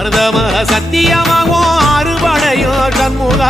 மருதமர சத்தியமாகும் அறுபடையோ சண்முகா.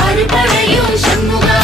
அறுபடையும் சண்முகா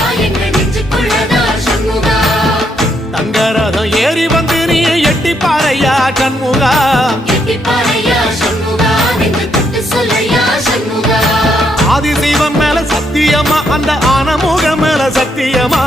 தங்கரதம் ஏறி வந்து நீ எட்டி பாறையா சண்முகா ஆதிசைவம் மேல சத்தியமா அந்த ஆனமுகம் மேல சத்தியமா?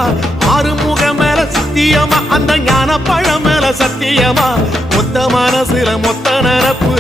ஆறுமுகம் மேல சத்தியமா அந்த ஞான பழம் மேல சத்தியமா? மொத்த மனசுல மொத்த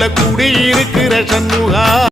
குடியிருக்கிற சண்முகா.